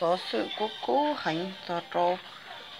số sự của cố hành cho trâu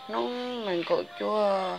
nó mình gọi chua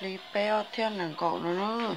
li beo theo nàng cậu nó nữa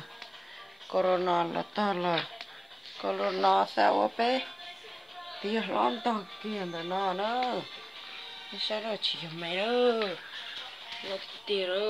corona là ta là corona sao á bé tia lắm to kia là nó nữa nó sao đó chỉ mày đó nó tia đó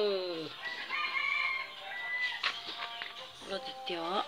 nó tia nó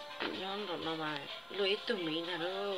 nó nó mà lưỡi tụi mình là đó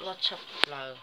nó chập là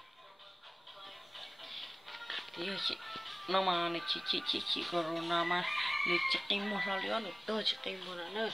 nó liao nữa tôi chị kim mua nó nữa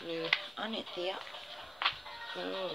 này anh này thì á ừ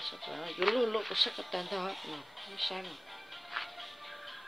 sao vậy dù lu lu có sắc cái tên thôi mà không sai mà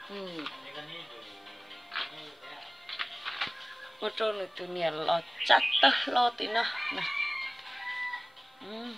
ừ ở chỗ này tụi nhà lo chắc tớ lo tí nó nè ừ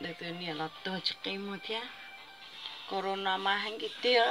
để tụi nhà lo tôi chị kim mua thế corona mà hành cái tiêu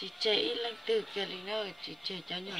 chị chế lên từ kia đi nữa chị chế cho nhỏ.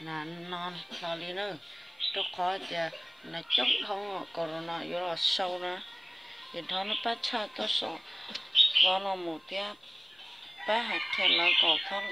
Là non nó đi nữa cho khó thì là chống không corona vô là sâu nữa thì đó nó bắt cha tôi sợ. Và nó một tia bắt hạt theo nó có thon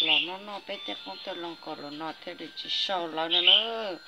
là nó nó bé tia không tôi lòng corona theo được chỉ sâu là nữa nữa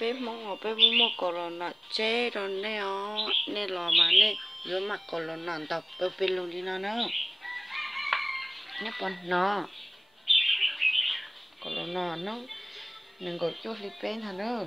bé mong ở bé mua corona chế rồi nè nè lò mà nè. Dưới mặt corona tập bé bé luôn đi nữa nhé bọn nó còn nó nó nên gọi chút li bên hả nữa